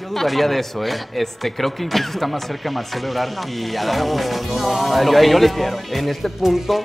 yo dudaría de eso, ¿eh? Este, creo que incluso está más cerca Marcelo Ebrard y Adán Augusto. No, no, Ah, Lo yo ahí yo les difiero. En este punto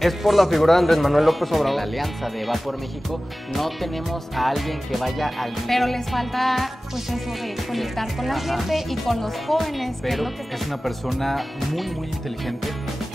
es por la figura de Andrés Manuel López Obrador. la alianza de Va por México, no tenemos a alguien que vaya al Pero les falta, pues eso de conectar con la Ajá. gente y con los jóvenes, que Pero es lo que está es una persona muy, muy inteligente.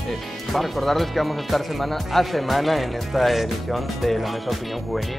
Eh, Para recordarles que vamos a estar semana a semana en esta edición de la Mesa de Opinión Juvenil.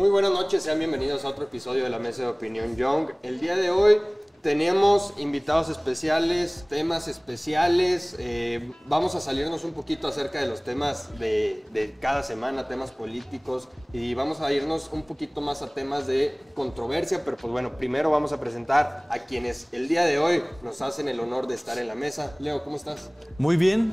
Muy buenas noches, sean bienvenidos a otro episodio de la Mesa de Opinión Young. El día de hoy tenemos invitados especiales, temas especiales. eh, vamos a salirnos un poquito acerca de los temas de, cada semana, temas políticos, y vamos a irnos un poquito más a temas de controversia. Pero pues bueno, primero vamos a presentar a quienes el día de hoy nos hacen el honor de estar en la mesa. Leo, ¿cómo estás? Muy bien,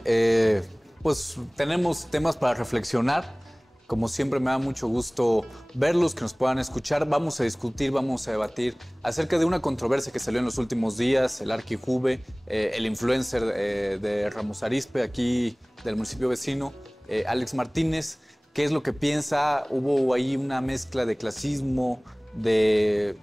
eh, pues tenemos temas para reflexionar. Como siempre me da mucho gusto verlos, que nos puedan escuchar. Vamos a discutir, vamos a debatir acerca de una controversia que salió en los últimos días, el Arquijuve, eh, el influencer eh, de Ramos Arispe, aquí del municipio vecino, eh, Alex Martínez. ¿Qué es lo que piensa? Hubo ahí una mezcla de clasismo, de,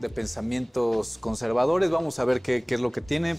pensamientos conservadores. Vamos a ver qué, qué es lo que tiene.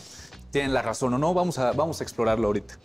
¿Tienen la razón o no? Vamos a, vamos a explorarlo ahorita.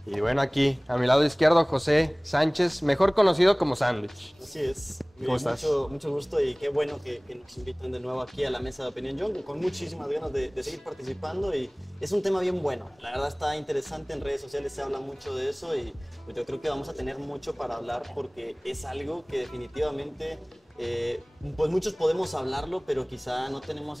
Y bueno, aquí a mi lado izquierdo, José Sánchez, mejor conocido como Sándwich. Así es. ¿Cómo estás? Mucho, mucho gusto y qué bueno que, que nos invitan de nuevo aquí a la mesa de Opinión Young, con muchísimas ganas de, de seguir participando y es un tema bien bueno. La verdad está interesante, en redes sociales se habla mucho de eso y pues, yo creo que vamos a tener mucho para hablar porque es algo que definitivamente eh, pues muchos podemos hablarlo, pero quizá no tenemos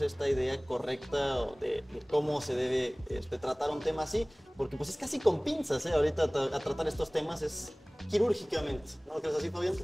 esta idea correcta de, de cómo se debe este, tratar un tema así, porque pues es casi con pinzas, ¿eh? ahorita tra- a tratar estos temas es quirúrgicamente, ¿no crees así, Fabián?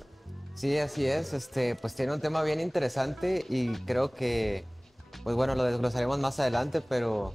Sí, así es. Este, pues tiene un tema bien interesante y creo que, pues bueno, lo desglosaremos más adelante, pero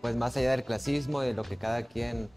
pues más allá del clasismo y de lo que cada quien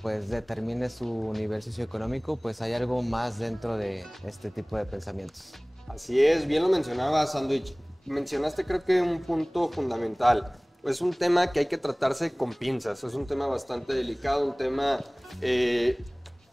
pues determine su nivel socioeconómico, pues hay algo más dentro de este tipo de pensamientos. Así es, bien lo mencionaba Sandwich. Mencionaste creo que un punto fundamental. Es un tema que hay que tratarse con pinzas, es un tema bastante delicado, un tema eh,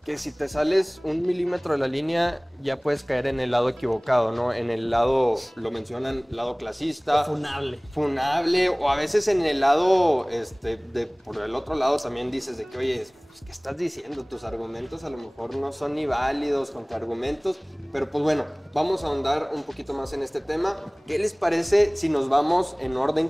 que si te sales un milímetro de la línea ya puedes caer en el lado equivocado, ¿no? En el lado, lo mencionan, lado clasista. Funable. funable o a veces en el lado, este, de, por el otro lado también dices de que, oye, pues, ¿qué estás diciendo? Tus argumentos a lo mejor no son ni válidos, contraargumentos, pero pues bueno, vamos a ahondar un poquito más en este tema. ¿Qué les parece si nos vamos en orden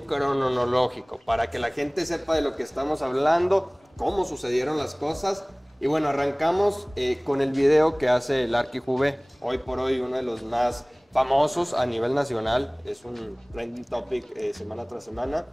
cronológico para que la gente sepa de lo que estamos hablando, cómo sucedieron las cosas? Y bueno, arrancamos eh, con el video que hace el Arquijuve, hoy por hoy uno de los más famosos a nivel nacional, es un trending topic eh, semana tras semana.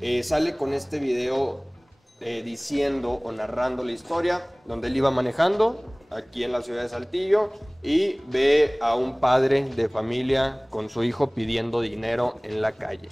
Eh, sale con este video eh, diciendo o narrando la historia donde él iba manejando aquí en la ciudad de Saltillo y ve a un padre de familia con su hijo pidiendo dinero en la calle.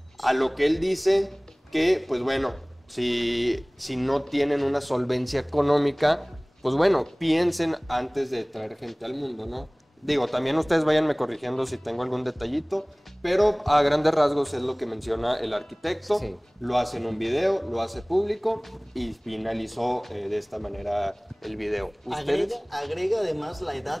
A lo que él dice que, pues bueno, si, si no tienen una solvencia económica, pues bueno, piensen antes de traer gente al mundo, ¿no? Digo, también ustedes váyanme corrigiendo si tengo algún detallito, pero a grandes rasgos es lo que menciona el arquitecto. Sí. Lo hace en un video, lo hace público y finalizó eh, de esta manera el video. ¿Ustedes? Agrega, agrega además la edad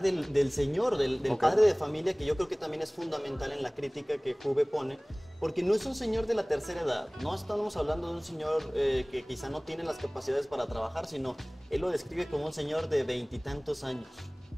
del, del señor, del, del Ok. padre de familia, que yo creo que también es fundamental en la crítica que Juve pone, porque no es un señor de la tercera edad, no estamos hablando de un señor eh, que quizá no tiene las capacidades para trabajar, sino él lo describe como un señor de veintitantos años.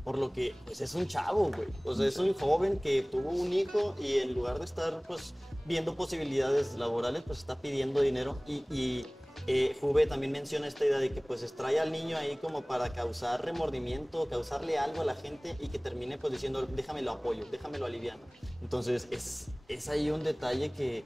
Por lo que, pues es un chavo, güey. O sea, es un joven que tuvo un hijo y en lugar de estar, pues, viendo posibilidades laborales, pues está pidiendo dinero. Y, y eh, Juve también menciona esta idea de que, pues, extrae al niño ahí como para causar remordimiento, causarle algo a la gente y que termine, pues, diciendo, déjame lo apoyo, déjame lo aliviano. Entonces, es, es ahí un detalle que,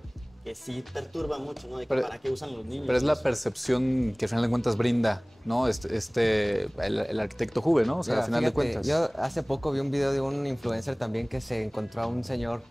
que sí perturba mucho, ¿no? De que Pero- para qué usan los niños. Pero es la percepción que al final de cuentas brinda, ¿no? Este, este el, el arquitecto Juve, ¿no? O sea, Mira, al final de fíjate, cuentas. Yo hace poco vi un video de un influencer también que se encontró a un señor,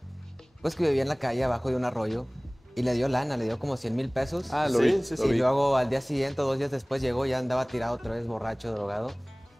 pues que vivía en la calle abajo de un arroyo y le dio lana, le dio como 100 mil pesos. Ah, lo Sí, vi. sí, lo sí. y luego al día siguiente, dos días después llegó y ya andaba tirado otra vez, borracho, drogado.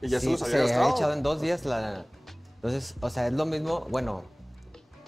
Y ya se Sí, los había se gastado. ha echado en dos días la... Entonces, o sea, es lo mismo, bueno,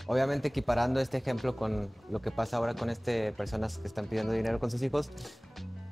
obviamente equiparando este ejemplo con lo que pasa ahora con este personas que están pidiendo dinero con sus hijos.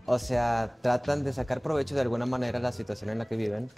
O sea, tratan de sacar provecho de alguna manera de la situación en la que viven.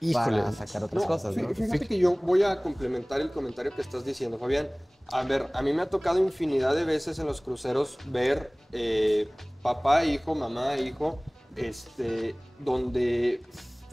Híjole. para sacar otras No, cosas, Fíjate que yo voy a complementar el comentario que estás diciendo, Fabián. A ver, a mí me ha tocado infinidad de veces en los cruceros ver eh, papá, hijo, mamá, hijo, este, donde,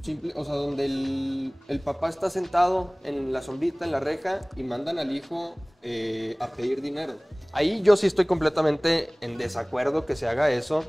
simple- o sea, donde el, el papá está sentado en la sombrita, en la reja, y mandan al hijo eh, a pedir dinero. Ahí yo sí estoy completamente en desacuerdo que se haga eso.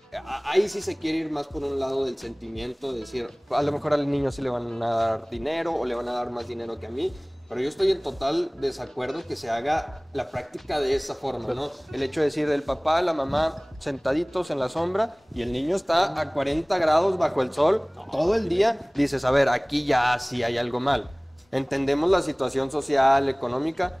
Ahí sí se quiere ir más por un lado del sentimiento, de decir, a lo mejor al niño sí le van a dar dinero o le van a dar más dinero que a mí, pero yo estoy en total desacuerdo que se haga la práctica de esa forma, ¿no? El hecho de decir el papá, la mamá sentaditos en la sombra y el niño está a 40 grados bajo el sol todo el día, dices, a ver, aquí ya sí hay algo mal. Entendemos la situación social, económica,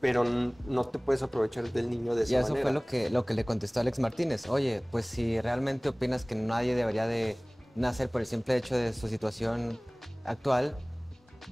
pero no te puedes aprovechar del niño de esa Y eso manera. fue lo que, lo que le contestó Alex Martínez. Oye, pues si realmente opinas que nadie debería de nacer por el simple hecho de su situación actual,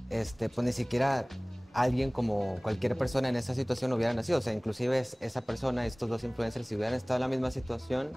este, pues ni siquiera alguien como cualquier persona en esa situación hubiera nacido. O sea, inclusive es- esa persona, estos dos influencers, si hubieran estado en la misma situación,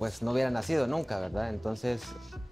pues no hubieran nacido nunca, ¿verdad? Entonces,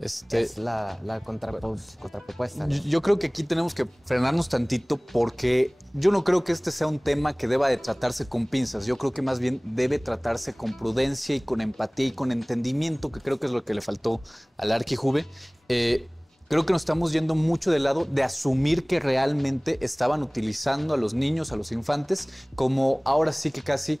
Este, es la, contrapropuesta. ¿no? Yo, yo creo que aquí tenemos que frenarnos tantito porque yo no creo que este sea un tema que deba de tratarse con pinzas. Yo creo que más bien debe tratarse con prudencia y con empatía y con entendimiento, que creo que es lo que le faltó al Arquijuve. Eh, creo que nos estamos yendo mucho del lado de asumir que realmente estaban utilizando a los niños, a los infantes, como ahora sí que casi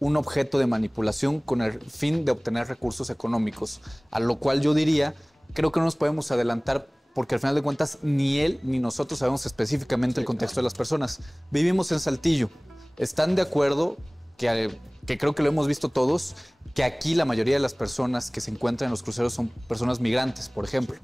un objeto de manipulación con el fin de obtener recursos económicos. A lo cual yo diría, creo que no nos podemos adelantar porque al final de cuentas ni él ni nosotros sabemos específicamente el contexto de las personas. Vivimos en Saltillo. ¿Están de acuerdo que, que creo que lo hemos visto todos, que aquí la mayoría de las personas que se encuentran en los cruceros son personas migrantes, por ejemplo?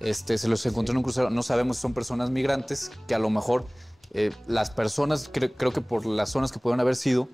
Este, se los encontró en un crucero, no sabemos si son personas migrantes, que a lo mejor eh, las personas, cre- creo que por las zonas que pueden haber sido,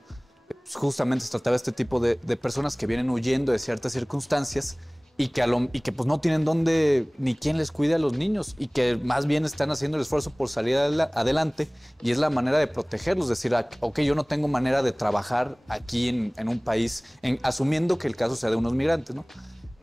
pues, justamente se trataba de este tipo de, personas que vienen huyendo de ciertas circunstancias y que, a lo- y que pues no tienen dónde ni quién les cuide a los niños y que más bien están haciendo el esfuerzo por salir adela- adelante y es la manera de protegerlos, decir, ah, ok, yo no tengo manera de trabajar aquí en, un país, en- asumiendo que el caso sea de unos migrantes, ¿no?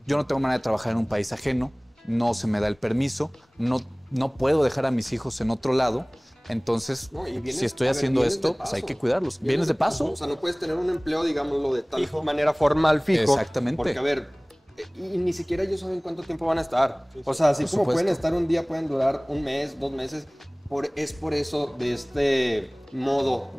Yo no tengo manera de trabajar en un país ajeno, no se me da el permiso, no, no puedo dejar a mis hijos en otro lado, entonces No, y vienes- si estoy ver, haciendo esto, pues hay que cuidarlos. ¿Vienes de paso? O sea, no puedes tener un empleo, digámoslo, de tal Fijo. manera formal, fijo. Exactamente. Porque, a ver, eh, y ni siquiera ellos saben cuánto tiempo van a estar. O sea, así Por como supuesto. pueden estar un día, pueden durar un mes, dos meses. Por, es por eso de este modo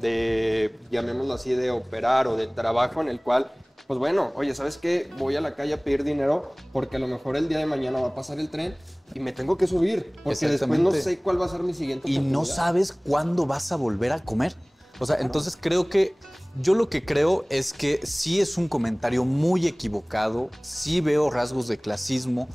de, llamémoslo así, de operar o de trabajo en el cual, pues bueno, oye, ¿sabes qué? Voy a la calle a pedir dinero porque a lo mejor el día de mañana va a pasar el tren y me tengo que subir. Porque después no sé cuál va a ser mi siguiente y no sabes cuándo vas a volver a comer. O sea, entonces creo que yo lo que creo es que sí es un comentario muy equivocado, sí veo rasgos de clasismo,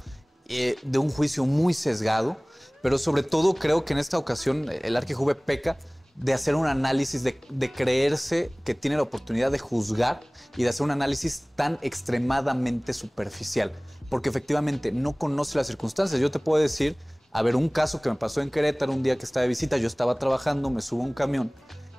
eh, de un juicio muy sesgado, pero sobre todo creo que en esta ocasión el Arquijuve peca de hacer un análisis, de, creerse que tiene la oportunidad de juzgar y de hacer un análisis tan extremadamente superficial, porque efectivamente no conoce las circunstancias. Yo te puedo decir, a ver, un caso que me pasó en Querétaro un día que estaba de visita, yo estaba trabajando, me subo a un camión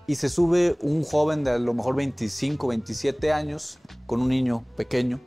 y se sube un joven de a lo mejor 25, 27 años con un niño pequeño.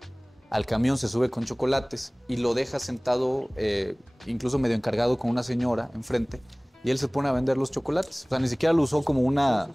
Al camión se sube con chocolates y lo deja sentado, eh, incluso medio encargado con una señora enfrente, y él se pone a vender los chocolates. O sea, ni siquiera lo usó como, una,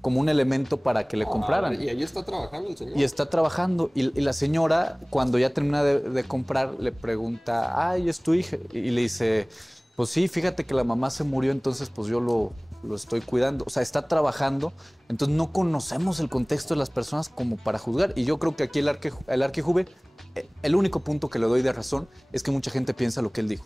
como un elemento para que le compraran. Ah, y ahí está trabajando el señor. Y está trabajando. Y, y la señora, cuando ya termina de, de comprar, le pregunta, ay, es tu hija. Y le dice, pues sí, fíjate que la mamá se murió, entonces pues yo lo, lo estoy cuidando. O sea, está trabajando. Entonces no conocemos el contexto de las personas como para juzgar. Y yo creo que aquí el, arque, el Arquijuve, eh, el único punto que le doy de razón es que mucha gente piensa lo que él dijo.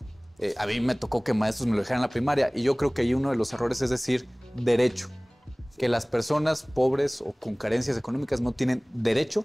Eh, a mí me tocó que maestros me lo dijeran en la primaria. Y yo creo que ahí uno de los errores es decir derecho que las personas pobres o con carencias económicas no tienen derecho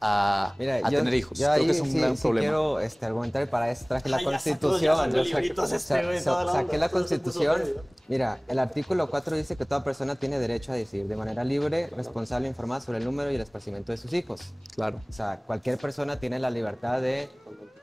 a, Mira, a yo, tener hijos. yo Creo ahí que es un sí, gran sí problema. quiero este, argumentar y para eso traje la Ay, constitución. Yo saqué- este, sa- güey, sa- toda la saqué la constitución. Mira, el artículo 4 dice que toda persona tiene derecho a decidir de manera libre, responsable e informada sobre el número y el esparcimiento de sus hijos. Claro. O sea, cualquier persona tiene la libertad de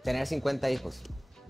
tener 50 hijos,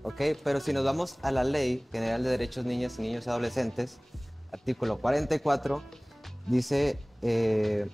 ¿ok? Pero si nos vamos a la Ley General de Derechos Niñas y Niños y Adolescentes, artículo 44, dice, eh,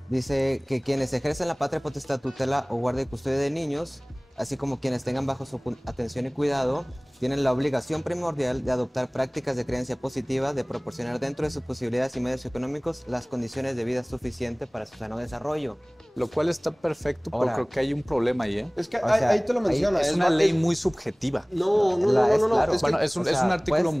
dice que quienes ejercen la patria potestad, tutela o guardia y custodia de niños, así como quienes tengan bajo su atención y cuidado, tienen la obligación primordial de adoptar prácticas de creencia positiva, de proporcionar dentro de sus posibilidades y medios económicos las condiciones de vida suficientes para su sano desarrollo. Lo cual está perfecto, pero creo que hay un problema ahí, ¿eh? Es que O ahí, sea, ahí te lo menciona. Es es una ley es- muy subjetiva. No, no, La- no, es no, no. claro. es que- Bueno, es un, o es un artículo puedes-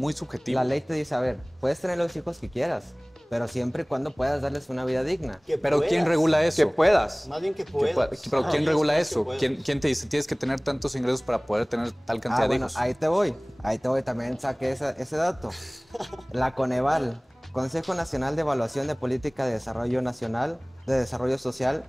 muy subjetivo. La ley te dice, a ver, puedes tener los hijos que quieras, pero siempre y cuando puedas darles una vida digna. Que Pero ¿quién puedas. regula que eso? puedas. Más bien que Que puedas. pueda- Pero Ajá. ¿quién regula es que eso? ¿Quién, quién te dice tienes que tener tantos ingresos para poder tener tal cantidad Ah, de bueno, hijos? ahí te voy, ahí te voy, también saqué esa- ese dato. La Coneval, Consejo Nacional de Evaluación de Política de Desarrollo Nacional, de Desarrollo Social,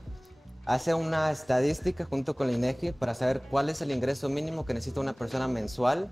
hace una estadística junto con la INEGI para saber cuál es el ingreso mínimo que necesita una persona mensual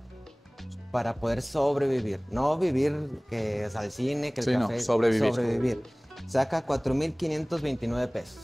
para poder sobrevivir. No vivir que es al cine, que el Sí, no, café. sobrevivir. Sobrevivir. Saca 4.529 pesos.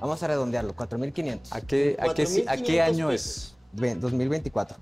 Vamos a redondearlo, 4.500. ¿A qué, a qué, a qué 4.500 año pesos. es? Ve- 2024.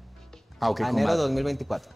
Ah, ok, enero de madre. 2024.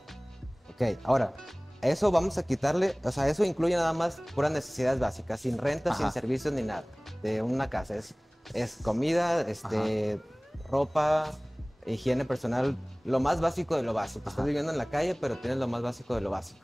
Ok, ahora, eso vamos a quitarle, o sea, eso incluye nada más puras necesidades básicas, sin renta, sin Ajá. servicios ni nada, de una casa. Es, es comida, este, ropa, higiene personal, lo más básico de lo básico. Estás viviendo en la calle, pero tienes lo más básico de lo básico.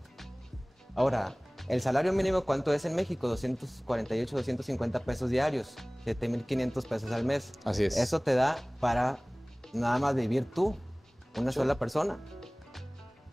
Ahora, el salario mínimo, ¿cuánto es en México? 248, 250 pesos diarios, 7.500 pesos al mes. Así es. Eso te da para nada más vivir tú, una sola persona.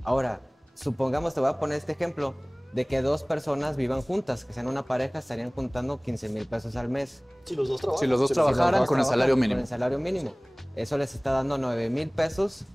Ahora, supongamos, te voy a poner este ejemplo, de que dos personas vivan juntas, que sean una pareja, estarían juntando 15 mil pesos al mes. Si los dos trabajan. Si los dos Si los trabajaran dos con el salario mínimo. Con el salario mínimo. Eso les está dando 9 mil pesos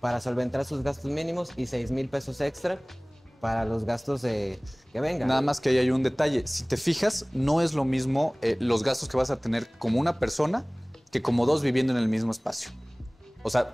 para solventar sus gastos mínimos y 6 mil pesos extra para los gastos de, que vengan. Nada más que ahí hay un detalle. Si te fijas, no es lo mismo eh, los gastos que vas a tener como una persona que como dos viviendo en el mismo espacio. O sea,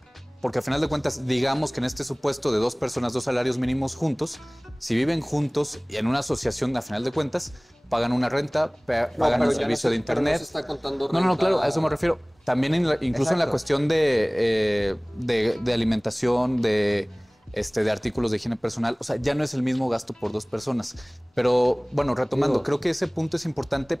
porque a final de cuentas, digamos que en este supuesto de dos personas, dos salarios mínimos juntos, si viven juntos y en una asociación, a final de cuentas, pagan una renta, pa- No, pagan pero un no servicio se- de no internet. se está contando No, no, no, claro, a eso me refiero. También en la- incluso en la cuestión de, eh, de, de alimentación, de, este, de artículos de higiene personal, o sea, ya no es el mismo gasto por dos personas. Pero bueno, retomando, Digo- creo que ese punto es importante.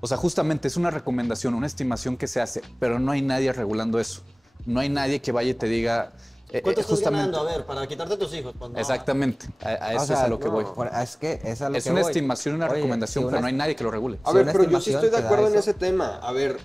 O sea, justamente es una recomendación, una estimación que se hace, pero no hay nadie regulando eso. No hay nadie que vaya y te diga. eh, ¿Cuánto eh, estás justamente. ganando? A ver, para quitarte a tus hijos. Pues, no. Exactamente, a, a eso O sea, es a lo que no, voy. Es que es a lo Es que una voy. estimación, una Oye, recomendación, si pero no hay nadie que lo regule. A ver, pero yo sí estoy de acuerdo en ese tema. A ver,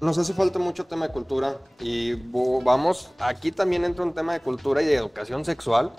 nos hace falta mucho tema de cultura y vamos, aquí también entra un tema de cultura y de educación sexual,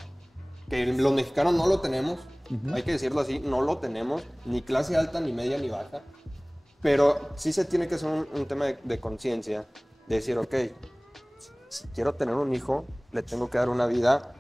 que los mexicanos no lo tenemos, hay que decirlo así, no lo tenemos, ni clase alta, ni media, ni baja, pero sí se tiene que hacer un, un tema de, de conciencia, de decir, ok, si quiero tener un hijo, le tengo que dar una vida.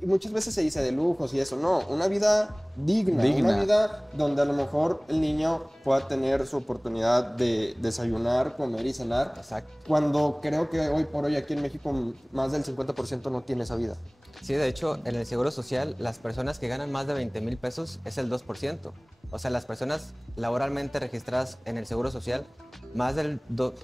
Y muchas veces se dice de lujos y eso, no, una vida digna, Digna. una vida donde a lo mejor el niño pueda tener su oportunidad de desayunar, comer y cenar. Exacto. Cuando creo que hoy por hoy aquí en México más del 50% no tiene esa vida. Sí, de hecho, en el Seguro Social, las personas que ganan más de 20 mil pesos es el 2%. O sea, las personas laboralmente registradas en el Seguro Social, más del do-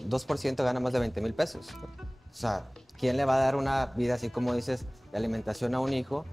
2% ganan más de 20 mil pesos. O sea, ¿quién le va a dar una vida así como dices, de alimentación a un hijo?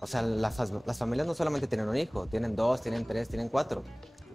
O sea, las, las familias no solamente tienen un hijo, tienen dos, tienen tres, tienen cuatro.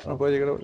No puede llegar a-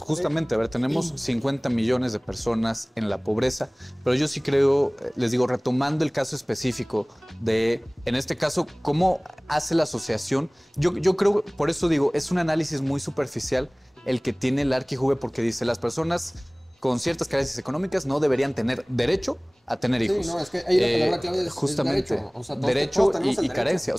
Justamente, a ver, tenemos 50 millones de personas en la pobreza, pero yo sí creo, eh, les digo, retomando el caso específico de, en este caso, cómo hace la asociación, yo, yo creo, por eso digo, es un análisis muy superficial el que tiene el Arquijuve, porque dice, las personas con ciertas carencias económicas no deberían tener derecho a tener Sí, hijos. no, es que ahí la palabra clave es- es justamente derecho. O sea, todos- derecho y, y carencia. O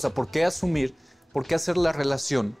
sea, ¿por qué asumir, por qué hacer la relación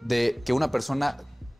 de que una persona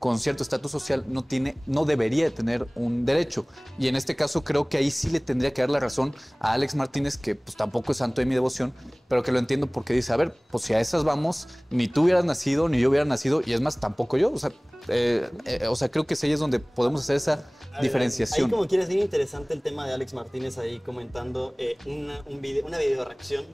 con cierto estatus social no tiene, no debería de tener un derecho. Y en este caso creo que ahí sí le tendría que dar la razón a Alex Martínez, que pues tampoco es santo de mi devoción, pero que lo entiendo porque dice, a ver, pues si a esas vamos, ni tú hubieras nacido, ni yo hubiera nacido, y es más, tampoco yo. O sea, eh, eh, o sea creo que es ahí es donde podemos hacer esa ver, diferenciación. Ahí como quieres, bien interesante el tema de Alex Martínez ahí comentando eh, una, un video, una video reacción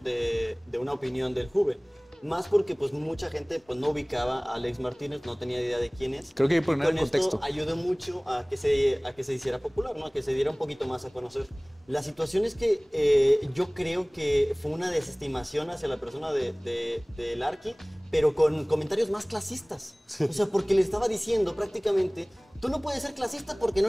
de, de una opinión del Juve. Más porque pues mucha gente pues no ubicaba a Alex Martínez, no tenía idea de quién es. Creo que hay que poner en contexto. esto ayudó mucho a que, se, a que se hiciera popular, ¿no? a que se diera un poquito más a conocer. La situación es que eh, yo creo que fue una desestimación hacia la persona de, de, del Arqui, pero con comentarios más clasistas. O sea, porque le estaba diciendo prácticamente, tú no puedes ser clasista porque no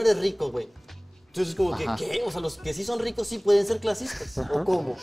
eres rico, güey. Entonces, como que, Ajá. ¿qué? O sea, los que sí son ricos sí pueden ser clasistas. ¿O cómo?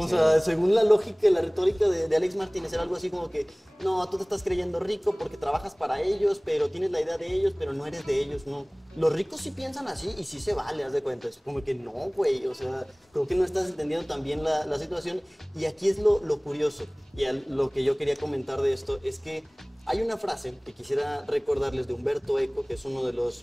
O sea, según la lógica y la retórica de, de Alex Martínez, era algo así como que, no, tú te estás creyendo rico porque trabajas para ellos, pero tienes la idea de ellos, pero no eres de ellos, no. Los ricos sí piensan así y sí se vale, haz de cuenta. Es como que no, güey, o sea, creo que no estás entendiendo también la, la situación. Y aquí es lo, lo curioso, y al- lo que yo quería comentar de esto, es que hay una frase que quisiera recordarles de Humberto Eco, que es uno de los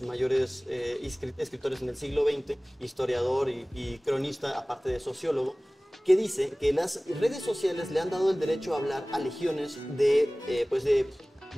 mayores eh, escri- escritores en el siglo XX, historiador y, y cronista, aparte de sociólogo, que dice que las redes sociales le han dado el derecho a hablar a legiones de, eh, pues de,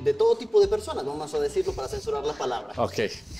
de todo tipo de personas, vamos a decirlo para censurar la palabra Ok.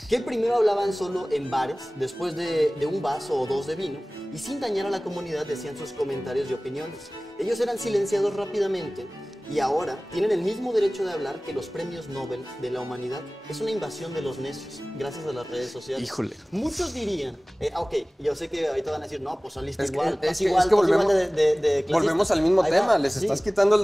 que primero hablaban solo en bares, después de, de un vaso o dos de vino, y sin dañar a la comunidad decían sus comentarios y opiniones. Ellos eran silenciados rápidamente y ahora tienen el mismo derecho de hablar que los premios Nobel de la humanidad. Es una invasión de los necios, gracias a las redes sociales. Híjole. Muchos dirían, eh, ah, ok, yo sé que ahorita van a decir, no, pues saliste Es que- igual, es que- es igual, que estás igual volvemos- de- de- de clasista". Volvemos al mismo Ahí va, tema, les sí. estás quitando el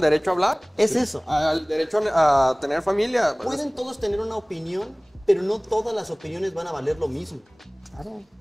derecho a hablar. Es eso. Al derecho a, a tener familia. Pueden todos tener una opinión, pero no todas las opiniones van a valer lo mismo.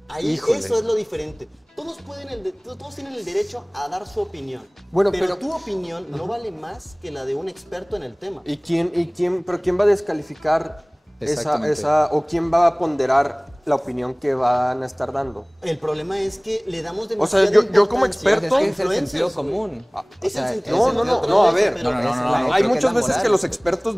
Ahí Híjole. eso es lo diferente. Todos pueden el de- todos tienen el derecho a dar su opinión. Bueno, pero, pero- tu opinión no vale más que la de un experto en el tema. ¿Y quién, y quién, pero quién va a descalificar esa, esa, o quién va a ponderar la opinión que van a estar dando? El problema es que le damos O sea, demasiada yo- yo como experto- Es que es el sentido común. O sea, es No, el no, sentido no, no, a ver. No, no, no, Hay muchas veces que los expertos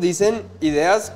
dicen ideas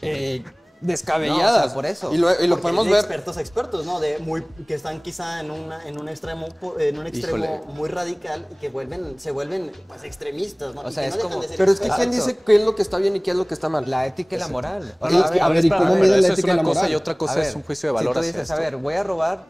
eh, descabelladas. No, o sea, por eso. Y lo, y lo Porque podemos de ver. expertos expertos, ¿no? De muy que están quizá en una en un extremo en un extremo Híjole. muy radical y que vuelven se vuelven pues extremistas, ¿no? O Y sea, que es no como- de Pero es que quién dice qué es lo que está bien y qué es lo que está mal. La ética y la moral. A ver, ¿y cómo mide la eso es ética y una la cosa moral? y otra cosa ver, es un juicio de si valor tú dices, a ver, voy a robar,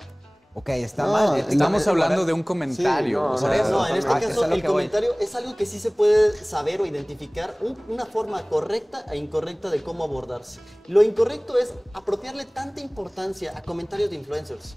ok, está No, mal. Estamos hablando de un comentario. no, o sea, por eso. No, en este Ah, es caso a lo el que voy. comentario es algo que sí se puede saber o identificar un- una forma correcta e incorrecta de cómo abordarse. Lo incorrecto es apropiarle tanta importancia a comentarios de influencers.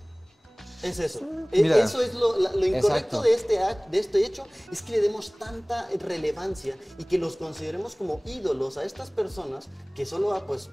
Es eso. E- Mira. eso es lo, lo incorrecto Exacto. de este, de este hecho, es que le demos tanta relevancia y que los consideremos como ídolos a estas personas que solo, ah, pues,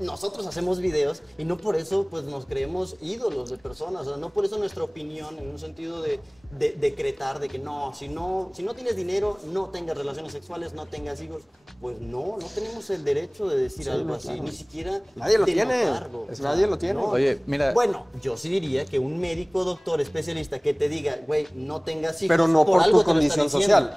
nosotros hacemos videos y no por eso, pues, nos creemos ídolos de personas. O sea, no por eso nuestra opinión, en un sentido de, de- decretar de que no, si no, si no tienes dinero, no tengas relaciones sexuales, no tengas hijos. Pues no, no tenemos el derecho de decir algo así, ni siquiera Nadie lo tiene. notarlo. Es- nadie lo tiene. Oye, mira- Bueno, yo sí diría que un médico, doctor, especialista que te diga, güey, no tengas hijos. Pero no por, algo tu condición social.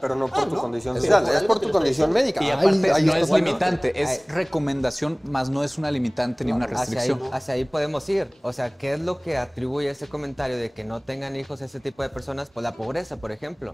Pero no por Ah, tu condición Pero social. Es por tu condición médica. Y Ay, aparte ahí no es bueno. limitante, es Ay. recomendación, más no es una limitante ni una Hacia ahí, restricción. hacia ahí podemos ir. O sea, ¿qué es lo que atribuye ese comentario de que no tengan hijos ese tipo de personas? Pues la pobreza, por ejemplo.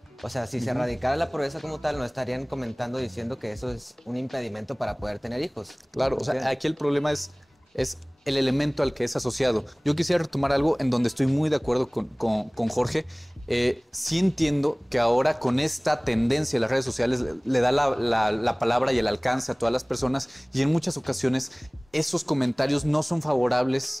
O sea, si se erradicara la pobreza como tal, no estarían comentando diciendo que eso es un impedimento para poder tener hijos. Claro, o sea, aquí el problema es, es el elemento al que es asociado. Yo quisiera retomar algo en donde estoy muy de acuerdo con, con- Jorge. Eh, sí entiendo que ahora con esta tendencia de las redes sociales le, le da la, la- la palabra y el alcance a todas las personas y en muchas ocasiones esos comentarios no son favorables,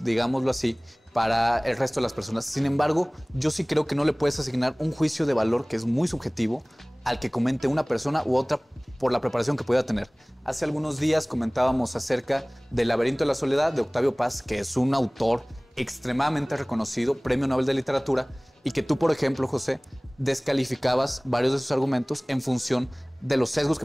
digámoslo así, para el resto de las personas. Sin embargo, yo sí creo que no le puedes asignar un juicio de valor que es muy subjetivo al que comente una persona u otra por la preparación que pueda tener. Hace algunos días comentábamos acerca del laberinto de la soledad de Octavio Paz, que es un autor extremadamente reconocido, premio Nobel de Literatura, y que tú, por ejemplo, José, descalificabas varios de sus argumentos en función de los sesgos que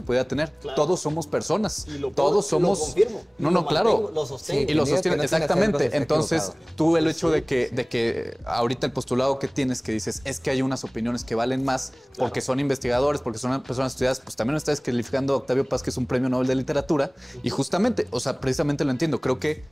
podía tener. Claro. Todos somos personas. Y lo puedo- Todos lo somos. confirmo, y no, lo no, claro. mantengo, lo sostengo. y lo diga que sostiene, no tenga exactamente. está Entonces, tú el hecho de que, de que ahorita el postulado que tienes, que dices, es que hay unas opiniones que valen más porque son investigadores, porque son personas estudiadas, pues también lo estás descalificando a Octavio Paz, que es un premio Nobel de Literatura. Y justamente, o sea, precisamente lo entiendo. Creo que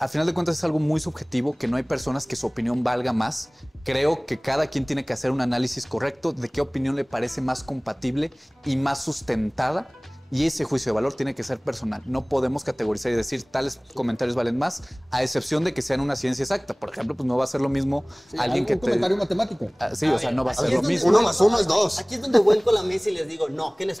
al final de cuentas es algo muy subjetivo, que no hay personas que su opinión valga más. Creo que cada quien tiene que hacer un análisis correcto de qué opinión le parece más compatible y más sustentada. Y ese juicio de valor tiene que ser personal. No podemos categorizar y decir tales comentarios valen más, a excepción de que sean una ciencia exacta. Por ejemplo, pues no va a ser lo mismo alguien un que te... comentario matemático. Ah, sí, o sea, no va a Aquí ser es lo donde mismo. Uno más uno es dos. Aquí es donde vuelco la mesa y les digo, no, ¿qué les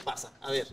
pasa? A ver,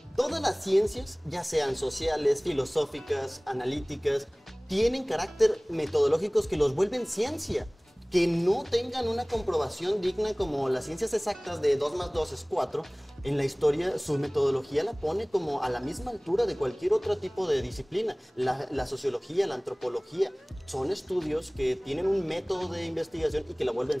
todas las ciencias, ya sean sociales, filosóficas, analíticas, tienen carácter metodológicos que los vuelven ciencia. Que no tengan una comprobación digna como las ciencias exactas de 2 más 2 es 4, en la historia su metodología la pone como a la misma altura de cualquier otro tipo de disciplina. La, la sociología, la antropología, son estudios que tienen un método de investigación y que la vuelven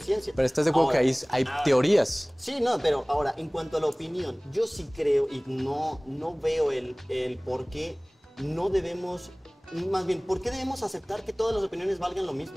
ciencia. Pero estás de acuerdo que hay, hay teorías. Sí, no, pero ahora, en cuanto a la opinión, yo sí creo y no, no veo el, el por qué no debemos, más bien, ¿por qué debemos aceptar que todas las opiniones valgan lo mismo?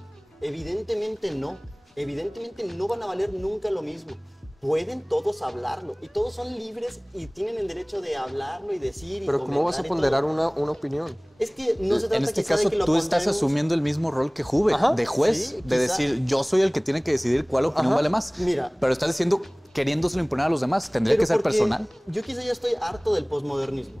Evidentemente no, evidentemente no van a valer nunca lo mismo. Pueden todos hablarlo y todos son libres y tienen el derecho de hablarlo y decir. y Pero ¿cómo vas a ponderar una, una opinión? Es que no se trata En este quizá de caso, que lo tú estás asumiendo el mismo rol que Juve, Ajá. de juez, Sí, de quizá. decir, yo soy el que tiene que decidir cuál opinión Ajá. vale más. Mira. Pero estás diciendo, queriéndoselo imponer a los demás, tendría Pero que ser personal. Yo quizá ya estoy harto del posmodernismo.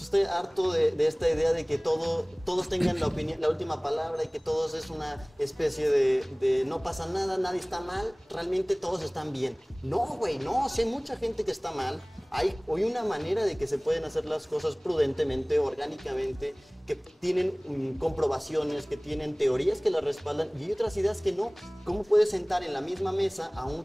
Estoy harto de, esta idea de que todo, todos tengan la, opinión, la última palabra y que todos es una especie de, de no pasa nada, nadie está mal, realmente todos están bien. No, güey, no, hay mucha gente que está mal. Hay hoy una manera de que se pueden hacer las cosas prudentemente, orgánicamente, que tienen mm, comprobaciones, que tienen teorías que las respaldan y hay otras ideas que no. ¿Cómo puedes sentar en la misma mesa a un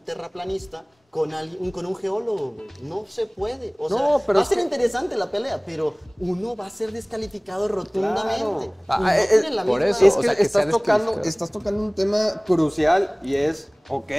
terraplanista con, alguien, con un geólogo? güey? No se puede. O No, sea, pero va a es ser que- interesante la pelea, pero uno va a ser descalificado rotundamente. Claro. Ah, Y no eh, tienen la por misma- eso, es o que, sea, que estás, tocando, descalificado. estás tocando un tema crucial y es, ok,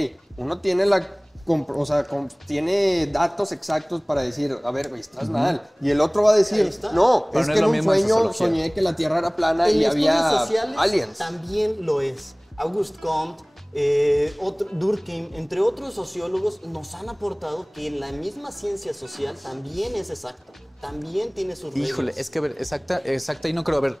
uno tiene la... O sea, tiene datos exactos para decir, a ver, güey, estás mal. Y el otro va a decir, no, Pero es no que es en un sueño sociología. soñé que la Tierra era plana En y había sociales aliens. también lo es. Auguste Comte, eh, otro- Durkheim, entre otros sociólogos, nos han aportado que la misma ciencia social también es exacta, también tiene sus Híjole, reglas. es que a ver, exacta, exacta y no creo. A ver,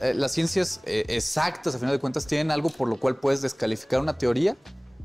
eh, las ciencias eh, exactas, a final de cuentas, tienen algo por lo cual puedes descalificar una teoría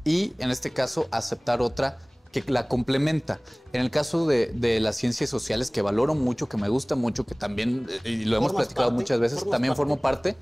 y, en este caso, aceptar otra que la complementa. En el caso de, de las ciencias sociales, que valoro mucho, que me gusta mucho, que también, eh, y lo hemos platicado parte, muchas veces, también parte. formo parte,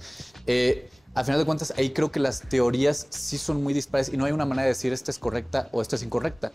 eh, a final de cuentas, ahí creo que las teorías sí son muy dispares y no hay una manera de decir esta es correcta o esta es incorrecta.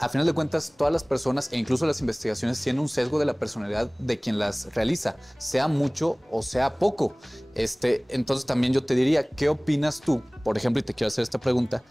A final de cuentas, todas las personas e incluso las investigaciones tienen un sesgo de la personalidad de quien las realiza, sea mucho o sea poco. Este, entonces también yo te diría, ¿qué opinas tú, por ejemplo, y te quiero hacer esta pregunta,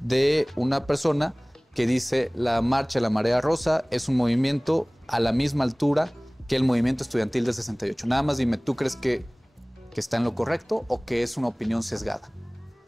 de una persona que dice la marcha de la marea rosa es un movimiento a la misma altura que el movimiento estudiantil del 68? Nada más dime, ¿tú crees que, que está en lo correcto o que es una opinión sesgada?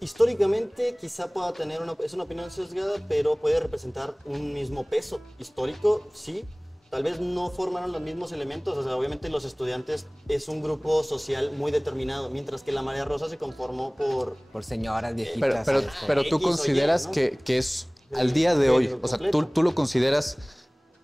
Históricamente quizá pueda tener una, es una opinión sesgada, pero puede representar un mismo peso. Histórico, sí. Tal vez no formaron los mismos elementos, o sea, obviamente los estudiantes es un grupo social muy determinado, mientras que la Marea Rosa se conformó por... Por señoras viejitas. Pero, pero, este, pero tú X o Y, consideras ¿no? que, que es al día de hoy, o sea, tú, tú lo consideras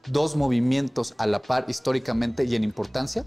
dos movimientos a la par históricamente y en importancia?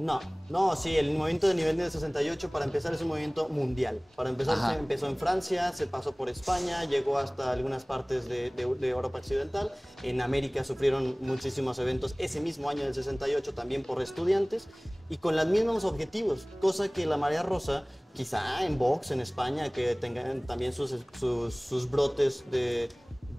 No, no, sí, el movimiento de nivel del 68 para empezar es un movimiento mundial. Para empezar Ajá. se empezó en Francia, se pasó por España, llegó hasta algunas partes de, de- de Europa Occidental. En América sufrieron muchísimos eventos ese mismo año del 68 también por estudiantes y con los mismos objetivos, cosa que la Marea Rosa, quizá en Vox, en España, que tengan también sus, sus, sus brotes de,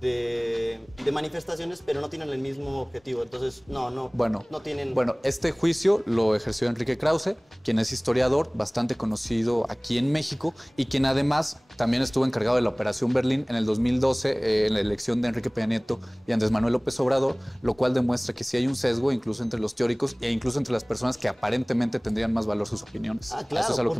de, de manifestaciones, pero no tienen el mismo objetivo. Entonces, no, no, Bueno, no tienen... bueno, este juicio lo ejerció Enrique Krause, quien es historiador, bastante conocido aquí en México y quien además también estuvo encargado de la Operación Berlín en el 2012, eh, en la elección de Enrique Peña Nieto y Andrés Manuel López Obrador, lo cual demuestra que sí hay un sesgo incluso entre los teóricos e incluso entre las personas que aparentemente tendrían más valor sus opiniones. Ah, claro, Eso es a lo que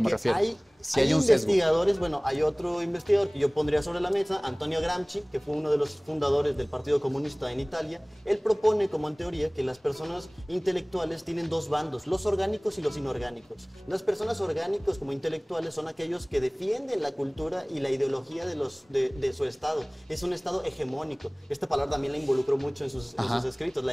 me refiero. Hay, sí hay hay, un sesgo. investigadores, bueno, hay otro investigador que yo pondría sobre la mesa, Antonio Gramsci, que fue uno de los fundadores del Partido Comunista en Italia. Él propone como en teoría que las personas intelectuales tienen dos bandos, los orgánicos y los inorgánicos. Las personas orgánicos como intelectuales son aquellos que defienden la cultura y la ideología de, los, de, de su estado. Es un estado hegemónico. Esta palabra también la involucró mucho en sus, en Ajá. sus escritos, la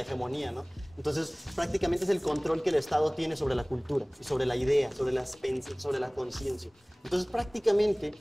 hegemonía, ¿no? Entonces, prácticamente es el control que el Estado tiene sobre la cultura, sobre la idea, sobre, las sobre la conciencia. Entonces, prácticamente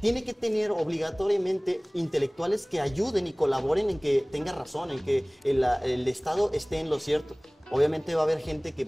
tiene que tener obligatoriamente intelectuales que ayuden y colaboren en que tenga razón, en que el, Estado esté en lo cierto. Obviamente va a haber gente que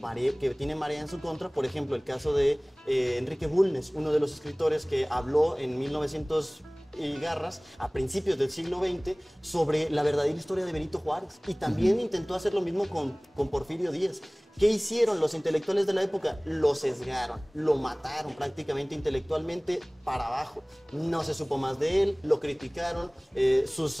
tiene marea en su contra, por ejemplo, el caso de eh, Enrique Bulnes, uno de los escritores que habló en 1900 y Garras a principios del siglo XX sobre la verdadera historia de Benito Juárez. Y también intentó hacer lo mismo con, con Porfirio Díaz. ¿Qué hicieron los intelectuales de la época? Lo sesgaron, lo mataron prácticamente intelectualmente para abajo. No se supo más de él, lo criticaron, eh, sus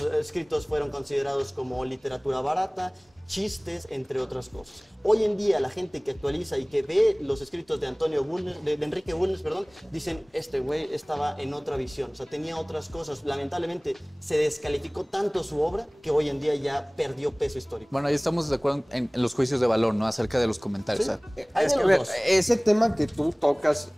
escritos fueron considerados como literatura barata chistes, entre otras cosas. Hoy en día la gente que actualiza y que ve los escritos de Antonio Bulnes, de, de Enrique Bulnes, perdón, dicen, este güey estaba en otra visión, o sea, tenía otras cosas. Lamentablemente se descalificó tanto su obra que hoy en día ya perdió peso histórico. Bueno, ahí estamos de acuerdo en, en los juicios de valor, ¿no? Acerca de los comentarios. Sí. O sea, Hay Es de que, los a ver, dos. ese tema que tú tocas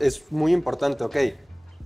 es muy importante, ok.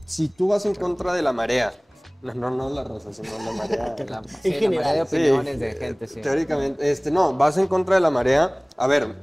Si tú vas en contra de la marea, no, no, no la rosa, sino la marea. La, En sí, la general, mayoría de Sí, opiniones de gente, sí. Teóricamente, este, no, vas en contra de la marea. A ver,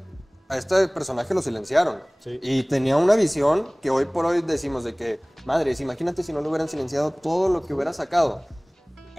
a este personaje lo silenciaron. Sí. Y tenía una visión que hoy por hoy decimos de que, madres, imagínate si no lo hubieran silenciado todo lo que hubiera sacado.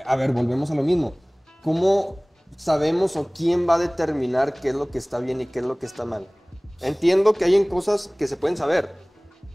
A ver, volvemos a lo mismo. ¿Cómo sabemos o quién va a determinar qué es lo que está bien y qué es lo que está mal? Entiendo que hay en cosas que se pueden saber.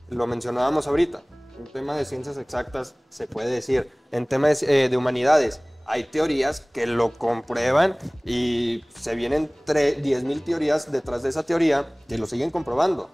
Lo mencionábamos ahorita. En tema de ciencias exactas se puede decir. En tema de, eh, de humanidades hay teorías que lo comprueban y se vienen tre- 10.000 teorías detrás de esa teoría que lo siguen comprobando.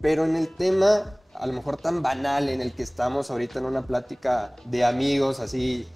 Pero en el tema, a lo mejor tan banal en el que estamos ahorita en una plática de amigos, así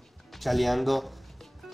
chaleando,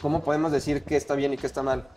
¿cómo podemos decir qué está bien y qué está mal?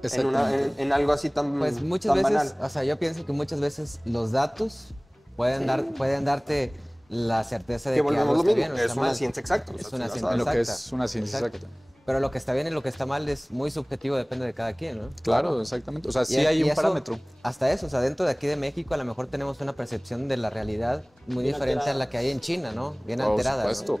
En, una- en- en algo así tan, Pues muchas tan veces, banal. o sea, yo pienso que muchas veces los datos pueden, dar, pueden darte la certeza de Que que, algo volvemos lo está mismo, bien o es está una mal. ciencia exacta, o Es sea, una ciencia sabes. lo que exacta. es una ciencia exacta. Pero lo que está bien y lo que está mal es muy subjetivo, depende de cada quien, ¿no? Claro, exactamente. O sea, sí Y- hay y un eso- parámetro. Hasta eso, o sea, dentro de aquí de México a lo mejor tenemos una percepción de la realidad muy Bien diferente alterada. a la que hay en China, ¿no? Bien Por alterada. ¿no? supuesto.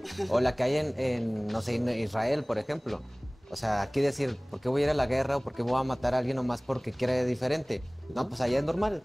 O la que hay en, en, no sé, en Israel, por ejemplo. O sea, aquí decir, ¿por qué voy a ir a la guerra o por qué voy a matar a alguien nomás porque quiere diferente? No, pues allá es normal.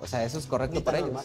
O sea, eso es correcto para ellos.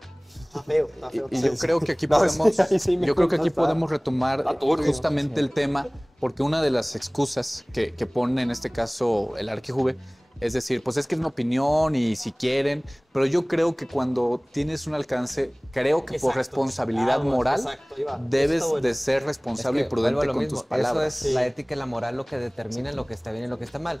Normal. Está feo, está Y, feo. y yo creo que aquí No, podemos, sí, sí yo creo que aquí podemos retomar turbio. justamente el tema, porque una de las excusas que, que pone en este caso el Arquijuve es decir, pues es que es una opinión y si quieren, pero yo creo que cuando tienes un alcance, creo que por responsabilidad Ah, moral exacto, debes bueno. de ser responsable Es y que prudente con mismo, tus palabras. Eso es la ética y la moral lo que determina lo que está bien y lo que está mal.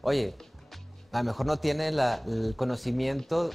Oye, a lo mejor no tiene la- el conocimiento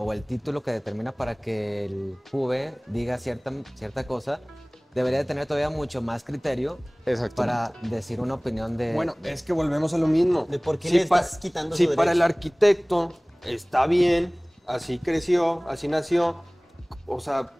o el título que determina para que el juve diga cierta, cierta cosa. Debería de tener todavía mucho más criterio para decir una opinión de... Bueno, es que volvemos a lo mismo. De por qué Si le pa- estás quitando Si su para el arquitecto está bien, así creció, así nació, o sea,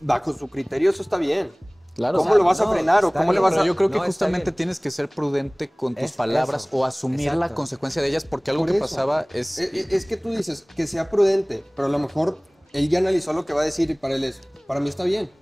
bajo su criterio eso está bien. Claro, ¿Cómo o sea, lo vas a no, frenar o cómo le bien, vas Pero a...? yo creo que No, justamente tienes que ser prudente con tus Es- palabras eso. o asumir la Exacto. consecuencia de ellas, porque algo Por que eso. pasaba es... Es, es- es que tú dices que sea prudente, pero a lo mejor él ya analizó lo que va a decir y para él es, para mí está bien.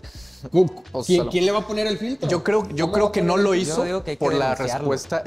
¿Quién, quién le va a poner el filtro? Yo creo, yo ¿Cómo creo a que no lo hizo que que por la respuesta.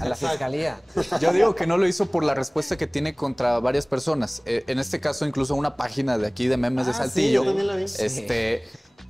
a la fiscalía. Yo digo que no lo hizo por la respuesta que tiene contra varias personas. Eh, en este caso, incluso una página de aquí de memes de Ah, sí, Saltillo. la vi. Este.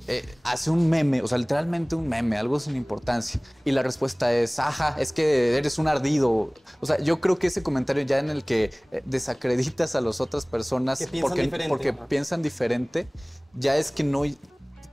Eh, hace un meme, o sea, literalmente un meme, algo sin importancia. Y la respuesta es, ajá, es que eres un ardido. O sea, yo creo que ese comentario ya en el que eh, desacreditas a las otras personas piensan porque, diferente. porque Ajá. piensan diferente, ya es que no,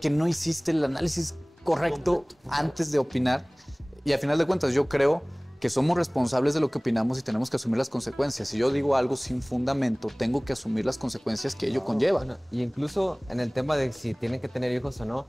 que no hiciste el análisis correcto antes de opinar. Y a final de cuentas, yo creo que somos responsables de lo que opinamos y tenemos que asumir las consecuencias. Si yo digo algo sin fundamento, tengo que asumir las consecuencias que ello conlleva. Bueno, y incluso en el tema de si tienen que tener hijos o no,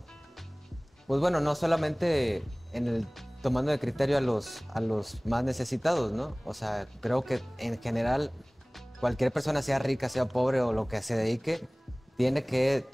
pues bueno, no solamente en el tomando de criterio a los, a los más necesitados, ¿no? O sea, creo que en general cualquier persona, sea rica, sea pobre o lo que se dedique, tiene que,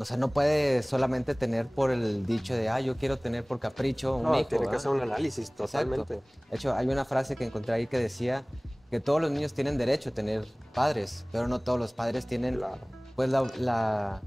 o sea, no puede solamente tener por el dicho de, ah, yo quiero tener por capricho un No, hijo. tiene que hacer un análisis Exacto. totalmente. De hecho, hay una frase que encontré ahí que decía que todos los niños tienen derecho a tener padres, pero no todos los padres tienen Claro. pues la, la,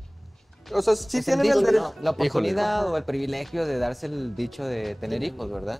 O sea, sí pues, el tienen el derecho. ¿no? la oportunidad o el privilegio de darse el dicho de tener hijos, ¿verdad?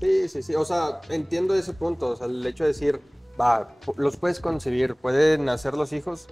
Sí, sí, sí. O sea, entiendo ese punto. O sea, el hecho de decir, va, los puedes concebir, pueden nacer los hijos,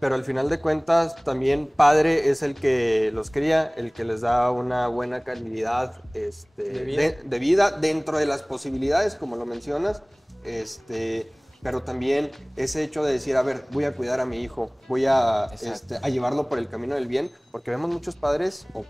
pero al final de cuentas también padre es el que los cría, el que les da una buena calidad este, De de, vida. de vida dentro de las posibilidades, como lo mencionas. Este, pero también ese hecho de decir, a ver, voy a cuidar a mi hijo, voy a, este, a llevarlo por el camino del bien, porque vemos muchos padres, o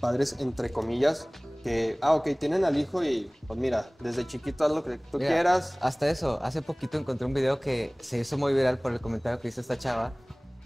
padres entre comillas, que, ah, ok, tienen al hijo y, pues mira, desde chiquito haz lo que tú Mira, quieras. Hasta eso, hace poquito encontré un video que se hizo muy viral por el comentario que hizo esta chava,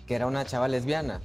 que era una chava lesbiana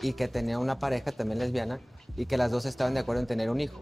y que tenía una pareja también lesbiana y que las dos estaban de acuerdo en tener un hijo.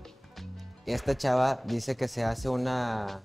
Esta chava dice que se hace una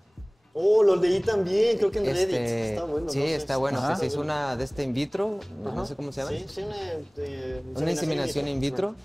Oh, lo leí también, creo que en Reddit. Este, Está bueno. sí, no sé. está bueno. Ajá. se hizo una de este in vitro, no sé cómo se llama. Sí, sí, una, eh, una inseminación in vitro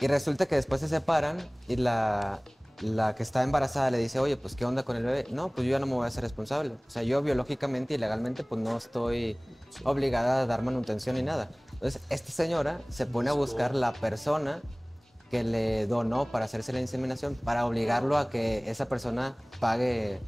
y resulta que después se separan y la, la que está embarazada le dice, oye, pues ¿qué onda con el bebé? No, pues yo ya no me voy a hacer responsable. O sea, yo biológicamente y legalmente pues no estoy obligada a dar manutención ni nada. Entonces, esta señora se pone a buscar la persona que le donó para hacerse la inseminación para obligarlo a que esa persona pague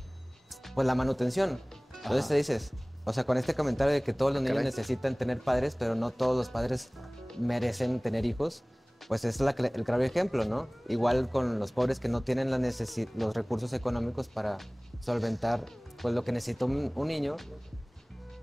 pues la manutención. Entonces te dices, o sea, con este comentario de que todos los niños Caray. necesitan tener padres, pero no todos los padres merecen tener hijos, pues es la el claro ejemplo, ¿no? Igual con los pobres que no tienen la necesi- los recursos económicos para solventar pues lo que necesita un, un niño,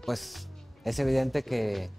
pues es evidente que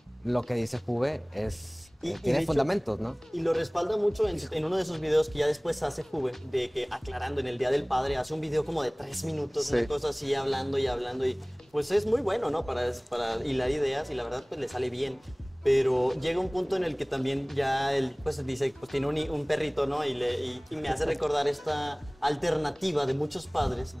lo que dice Juve es Y- eh, y tiene hecho- fundamentos, ¿no? Y lo respalda mucho en, en uno de esos videos que ya después hace Juve, de que aclarando en el Día del Padre, hace un video como de tres minutos, Sí. una cosa así, hablando y hablando. Y pues es muy bueno, ¿no? Para, para hilar ideas y la verdad pues le sale bien. Pero llega un punto en el que también ya él pues dice, pues tiene un, un perrito, ¿no? Y, le, y, y me hace recordar esta alternativa de muchos padres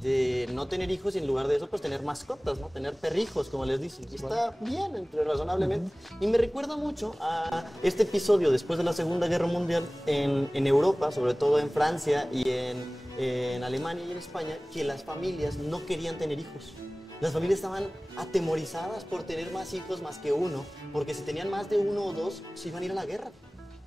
de no tener hijos y en lugar de eso pues tener mascotas, ¿no? Tener perrijos, como les dicen. Y está bien, entre razonablemente. Y me recuerda mucho a este episodio después de la Segunda Guerra Mundial en, en Europa, sobre todo en Francia y en, en Alemania y en España, que las familias no querían tener hijos. Las familias estaban atemorizadas por tener más hijos más que uno, porque si tenían más de uno o dos, se iban a ir a la guerra.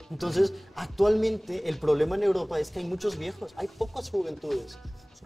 Entonces, actualmente el problema en Europa es que hay muchos viejos, hay pocas juventudes,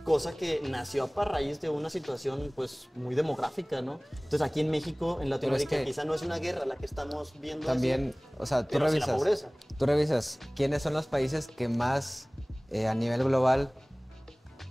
cosa que nació a raíz de una situación pues muy demográfica, ¿no? Entonces, aquí en México, en Latinoamérica, que- quizá no es una guerra la que estamos viendo. así, También, o sea, tú la revisas, pobreza. tú revisas quiénes son los países que más eh, a nivel global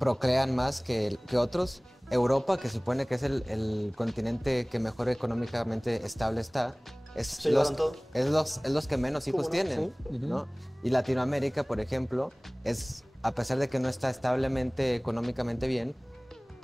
procrean más que, que otros. Europa, que supone que es el, el continente que mejor económicamente estable está, es, Se los, es, los, es los que menos hijos tienen. ¿no? Y Latinoamérica, por ejemplo, es, a pesar de que no está establemente económicamente bien,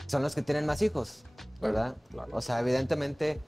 son los que tienen más hijos, ¿verdad? O sea, evidentemente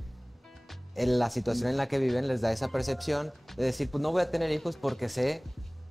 en la situación en la que viven les da esa percepción de decir, pues no voy a tener hijos porque sé,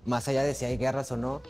más allá de si hay guerras o no,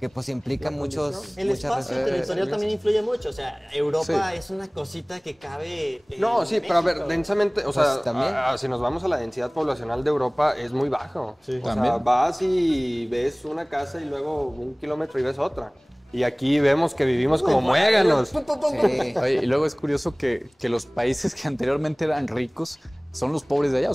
que pues implica muchos... El muchas espacio territorial también influye mucho, o sea, Europa Sí. es una cosita que cabe. en No, sí, pero a ver, densamente, o sea, Pues también. a- a- si nos vamos a la densidad poblacional de Europa, es muy bajo. Sí. O sea, También. vas y ves una casa y luego un kilómetro y ves otra. Y aquí vemos que vivimos como muéganos. Sí. Oye, y luego es curioso que, que los países que anteriormente eran ricos son los pobres de allá. O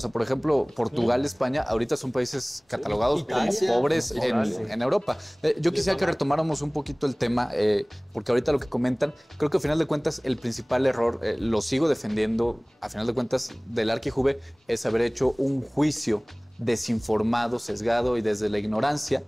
sea, por ejemplo, Portugal, España, ahorita son países catalogados Italia. como pobres en, en Europa. Eh, yo quisiera que retomáramos un poquito el tema, eh, porque ahorita lo que comentan, creo que al final de cuentas el principal error, eh, lo sigo defendiendo, a final de cuentas, del Arquijuve, es haber hecho un juicio desinformado, sesgado y desde la ignorancia.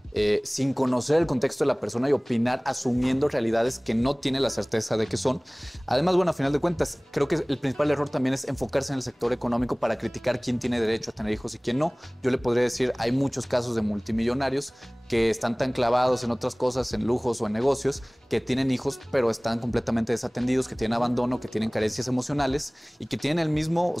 Eh, sin conocer el contexto de la persona y opinar asumiendo realidades que no tiene la certeza de que son. Además, bueno, a final de cuentas, creo que el principal error también es enfocarse en el sector económico para criticar quién tiene derecho a tener hijos y quién no. Yo le podría decir, hay muchos casos de multimillonarios que están tan clavados en otras cosas, en lujos o en negocios, que tienen hijos pero están completamente desatendidos, que tienen abandono, que tienen carencias emocionales y que tienen el mismo, o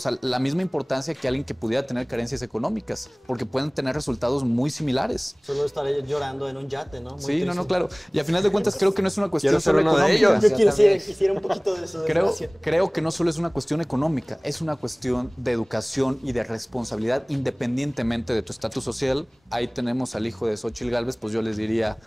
sea, la misma importancia que alguien que pudiera tener carencias económicas, porque pueden tener resultados muy similares. Solo estaré llorando en un yate, ¿no? Muy Sí, no, no, claro. Y a final de cuentas creo que no es una cuestión Quiero ser solo uno de económica. ellos. Yo quisiera, quisiera un poquito de eso. Creo, creo que no solo es una cuestión económica, es una cuestión de educación y de responsabilidad independientemente de tu estatus social. Ahí tenemos al hijo de Xochitl Galvez, pues yo les diría,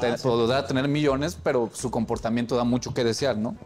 te- sí. podrá tener millones, pero su comportamiento da mucho que desear, ¿no?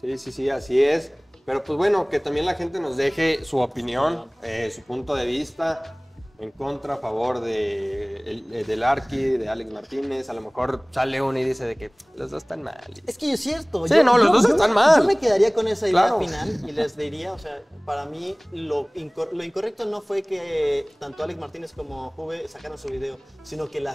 Sí, sí, sí, así es. Pero pues bueno, que también la gente nos deje su opinión, eh, su punto de vista en contra, a favor de, el- eh, del Arqui, de Alex Martínez. A lo mejor sale uno y dice de que los dos están mal. Es que es cierto. Sí, no, los dos están mal. Yo me quedaría con esa idea Claro. final y les diría, o sea, para mí lo, incor- lo incorrecto no fue que tanto Alex Martínez como Juve sacaron su video, sino que la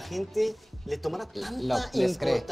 gente le tomara tanta Lo- cree.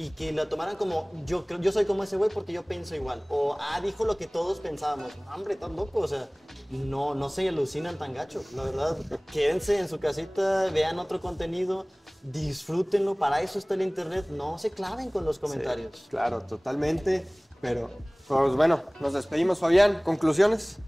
Y que la tomaran como yo creo, yo soy como ese güey porque yo pienso igual. O ah, dijo lo que todos pensábamos. Hombre, tan loco, o sea, no, no se alucinan tan gacho, la verdad. Quédense en su casita, vean otro contenido, disfrútenlo, para eso está el internet, no se claven con los comentarios. Sí, claro, totalmente. Pero, pues bueno, nos despedimos, Fabián. ¿Conclusiones?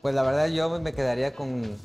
Pues la verdad yo me quedaría con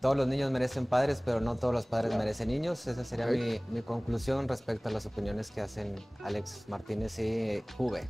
todos los niños merecen padres, pero no todos los padres merecen niños. Esa sería mi, mi conclusión respecto a las opiniones que hacen Alex Martínez y Juve.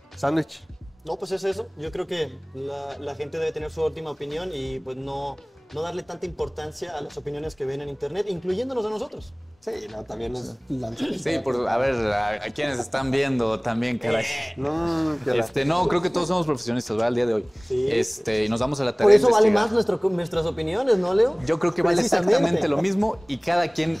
Sándwich. No, pues es eso. Yo creo que la, la gente debe tener su última opinión y pues no, no darle tanta importancia a las opiniones que ven en internet, incluyéndonos a nosotros. Sí, no, también lanzamos. Sí, por, a ver, a, a quienes están viendo también, caray. No, que la- Este, no, creo que todos somos profesionistas, ¿verdad? El día de hoy. Sí. Este, y nos damos a la tarea Por de eso vale más nuestro, nuestras opiniones, ¿no, Leo? Yo creo que vale exactamente lo mismo y cada quien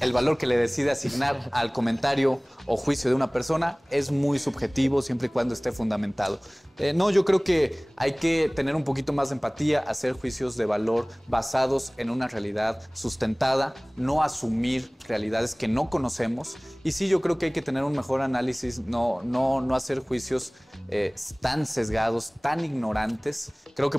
el valor que le decide asignar al comentario o juicio de una persona es muy subjetivo siempre y cuando esté fundamentado. Eh, no, yo creo que hay que tener un poquito más de empatía, hacer juicios de valor basados en una realidad sustentada, no asumir realidades que no conocemos. Y sí, yo creo que hay que tener un mejor análisis, no, no, no hacer juicios eh, tan sesgados, tan ignorantes. Creo que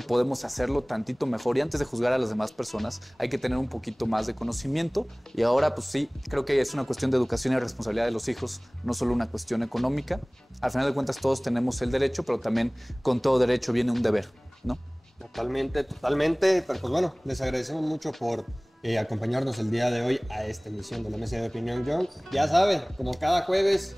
podemos hacerlo tantito mejor y antes de juzgar a las demás personas hay que tener un poquito más de conocimiento. Y ahora, pues sí, creo que es una cuestión de educación y responsabilidad de los hijos, no solo una cuestión económica. Al final de cuentas todos tenemos el derecho, pero también con todo derecho viene un deber, ¿no? Totalmente, totalmente. Pero pues bueno, les agradecemos mucho por eh, acompañarnos el día de hoy a esta emisión de la Mesa de Opinión John. Ya saben, como cada jueves,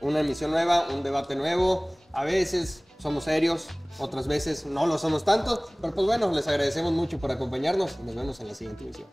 una emisión nueva, un debate nuevo. A veces somos serios, otras veces no lo somos tanto. Pero pues bueno, les agradecemos mucho por acompañarnos y nos vemos en la siguiente emisión.